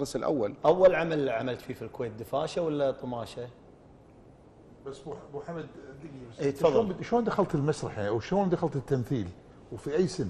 المدرس الأول أول عمل عملت فيه في الكويت دفاشة ولا طماشة؟ بس ابو حمد دقيقة بس إيه، تفضل. شلون شلون دخلت المسرح يعني أو شلون دخلت التمثيل وفي أي سن؟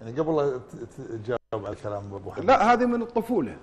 يعني قبل لا تجاوب على الكلام أبو حمد لا هذه من الطفولة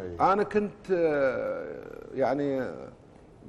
إيه. أنا كنت آه، يعني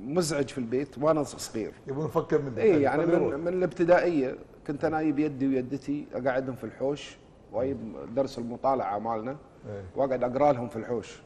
مزعج في البيت وأنا صغير يبون نفكر من اي يعني من. من الابتدائية كنت أنا أجيب يدي ويدتي أقعدهم في الحوش واجيب درس المطالعة مالنا إيه. واقعد أقرأ لهم في الحوش.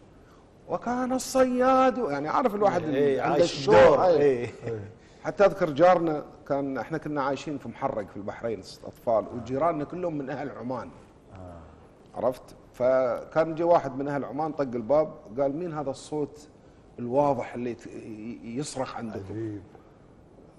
وكان الصياد يعني عارف الواحد اللي اي عنده عايش الشوق. الدور أي. اي حتى أذكر جارنا كان إحنا كنا عايشين في محرق في البحرين أطفال وجيراننا كلهم من أهل عمان. عرفت؟ فكان جاء واحد من أهل عمان طق الباب قال مين هذا الصوت الواضح اللي يصرخ عندكم؟ عجيب.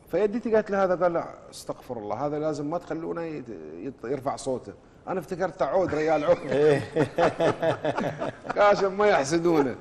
فيدتي قالت له هذا قال لا استغفر الله هذا لازم ما تخلونه يرفع صوته. أنا افتكرت عود ريال عود عشان ما يحسدونه.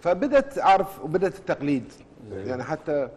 فبدت أعرف وبدت التقليد. يعني حتى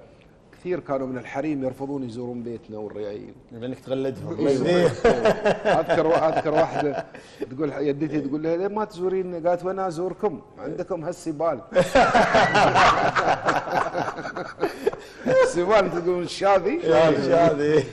كثير كانوا من الحريم يرفضون يزورون بيتنا والريايل لأنك تغلدهم. أذكر أذكر واحدة تقول يدتي تقول لها ليه ما تزورين؟ قالت وين أزوركم. عندكم هالسبال. السبال تقول الشاذي هذه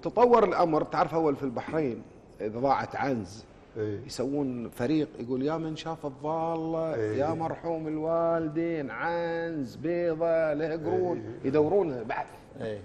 وتطور الأمر تعرف أول في البحرين إذا ضاعت عنز إيه. يسوون فريق يقول يا من شاف الضاله إيه. يا مرحوم الوالدين عنز بيضة له قرون يدورونها بعد. اي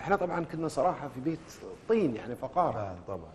إحنا طبعا كنا صراحة في بيت طين يعني فقاره نعم طبعا.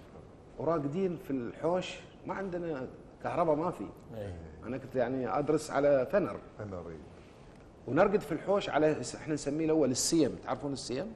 وراقدين في الحوش ما عندنا كهرباء ما في. اي أنا كنت يعني أدرس على فنر. أنا اريد ونرقد في الحوش على إحنا نسميه الأول السيم تعرفون السيم؟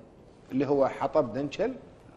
اللي هو حطب دنشل.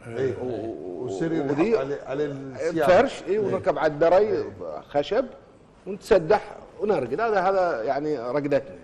اي و- والسرير اللي وذي- يحط عليه عليه السيارة. فرش اي ونركب على الدري خشب ونتسدح ونرقد. هذا هذا يعني رقدتنا.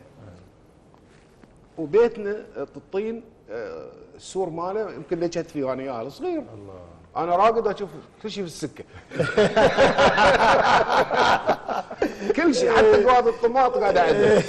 وبيتنا الطين آه، السور ماله يمكن نجت فيه وأنا ياهل صغير. الله. أنا راقد أشوف كل شيء في السكة. كل شيء حتى قواض الطماط قاعد عنده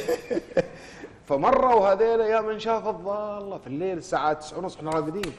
فمره وهذيلا يا من شاف الضالة في الليل الساعة 9 ونص إحنا راقدين.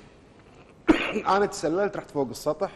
أنا تسللت رحت فوق السطح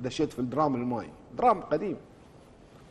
دشيت في الدرام الماي. درام قديم.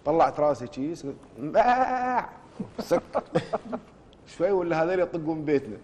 طلعت راسي كيس سك شوي ولا هذول يطقون بيتنا.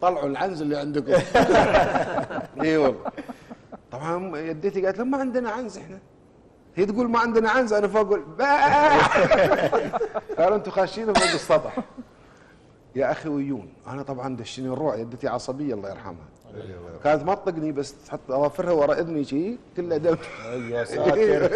طلعوا العنز اللي عندكم. إي والله. طبعا يدتي قالت لهم ما عندنا عنز إحنا. هي تقول ما عندنا عنز أنا فوق أقول قالوا أنتم خاشين فوق السطح. يا أخي ويون. أنا طبعا دشني الروع يدتي عصبية الله يرحمها. كانت ما تطقني بس تحط أظافرها ورا إذني شي كله دم. يا ساتر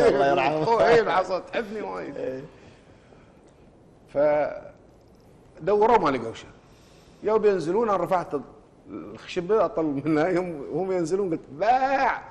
الله يرحمه اي العصا تحبني وايد. ف دوروا ما لقوا شيء. يوم ينزلون أنا رفعت الخشبة أطل منها يوم هم ينزلون قلت باع.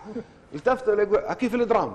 التفتوا لقوا كيف الادرام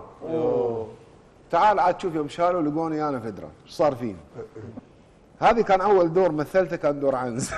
تعال عاد شوف يوم شالوا لقوني أنا في الادرام إيش صار فيني؟ هذه كان أول دور مثلته كان دور عنز.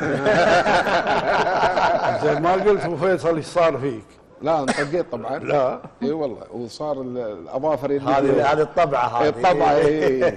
زين ما قلت أبو فيصل إيش صار فيك؟ لا انطقيت طبعا. لا. إي والله وصار ال- الأظافر هذه هذه الطبعة هذه. الطبعة إي.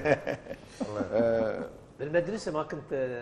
بالمدرسة ما كنت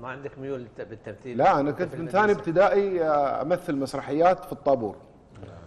ما عندك ميول بالتمثيل لا أنا كنت من؟ ثاني ابتدائي آه، أمثل مسرحيات في الطابور.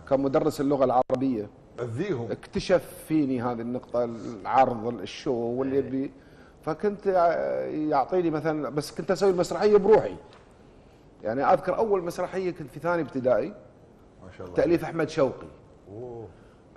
كان مدرس اللغة العربية. أذيهم. اكتشف فيني هذه النقطة العرض الشو واللي يبي فكنت يعطيني مثلا بس كنت أسوي المسرحية بروحي. يعني أذكر أول مسرحية كنت في ثاني ابتدائي ما شاء الله تأليف أحمد شوقي. أوه.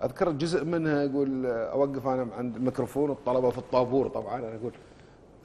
أذكر جزء منها يقول أوقف أنا عند الميكروفون الطلبة في الطابور طبعا أنا أقول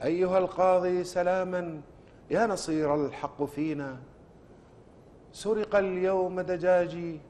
أيها القاضي سلاما يا نصير الحق فينا. سرق اليوم دجاجي.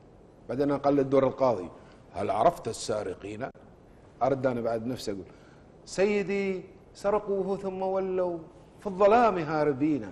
بعدين اقلد دور القاضي هل عرفت السارقين؟ أرد أنا بعد نفسي أقول سيدي سرقوه ثم ولوا في الظلام هاربين.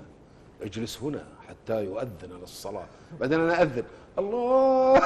اجلس هنا حتى يؤذن للصلاه بعدين أنا أذن. الله!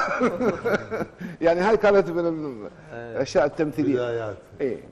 يعني هاي كانت من الأشياء التمثيلية. بدايات. إيه.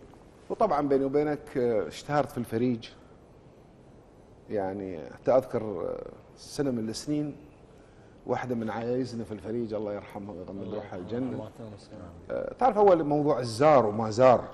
وطبعا بيني وبينك آه، اشتهرت في الفريج. يعني حتى أذكر آه، سنة من السنين واحدة من عايزنا في الفريج الله يرحمها ويغمد روحها الجنة. آه، تعرف أول موضوع الزار وما زار؟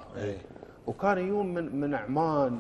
وكان يوم من من عمان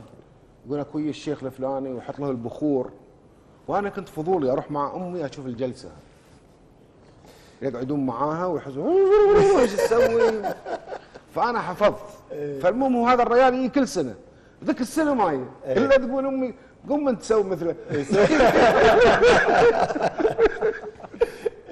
يقول لك ويا الشيخ الفلاني ويحط له البخور. وأنا كنت فضولي أروح مع أمي أشوف الجلسة. يقعدون معاها ويحسون إيش تسوي؟ فأنا حفظت. فالمهم هو هذا الرجال يجي كل سنة. ذيك السنة ماي إيه. إلا تقول أمي قم أنت سوي مثله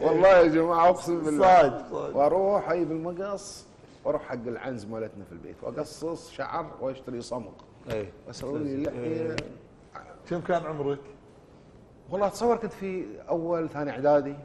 والله يا جماعة أقسم بالله. صادق. وأروح أجيب المقص. وأروح حق العنز مالتنا في البيت وأقصص شعر وأشتري صمغ. اي واسوي لي لحيه كم كان عمرك؟ والله أتصور كنت في أول ثاني إعدادي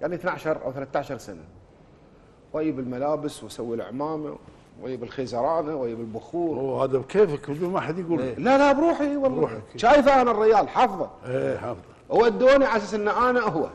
يعني 12 أو 13 سنة. وأجيب الملابس وأسوي العمامة وأجيب الخيزرانة وأجيب البخور. وهذا بكيفك بدون ما حد يقول. لا لا بروحي والله. بروحك. شايفه أنا الريال حافظه. إيه حافظ ودوني على أساس إن أنا هو.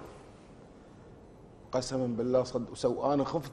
قسما بالله صد وسو أنا خفت.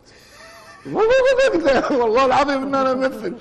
والله العظيم إن أنا أمثل.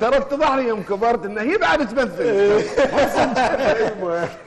ترى اتضح لي يوم كبرت ان هي بعد تمثل.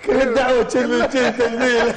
كل الدعوه تمثيل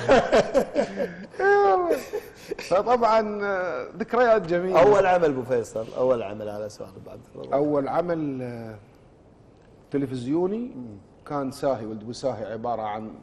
فطبعا آه، ذكريات جميلة. أول عمل أبو فيصل أول عمل على سؤال أبو عبد الله. أول عمل آه، تلفزيوني كان ساهي ولد أبو ساهي عبارة عن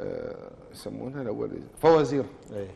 آه، يسمونها الأول فوازير. اي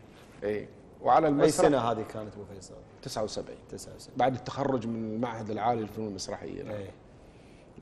اي وعلى أي المسرح سنة هذه كانت أبو فيصل؟ 79 79 بعد التخرج من المعهد العالي للفنون المسرحية. اي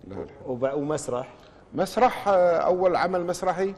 لا. وب- ومسرح؟ مسرح آه، أول عمل مسرحي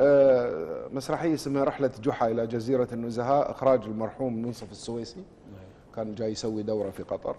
آه، مسرحيه اسمها رحلة جحا إلى جزيرة النزهاء إخراج المرحوم منصف السويسي. كان جاي يسوي دورة في قطر.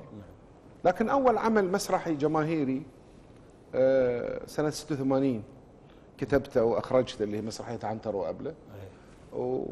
لكن أول عمل مسرحي جماهيري آه، سنة 86 كتبته واخرجته اللي هي مسرحية عنتر وأبلة. و-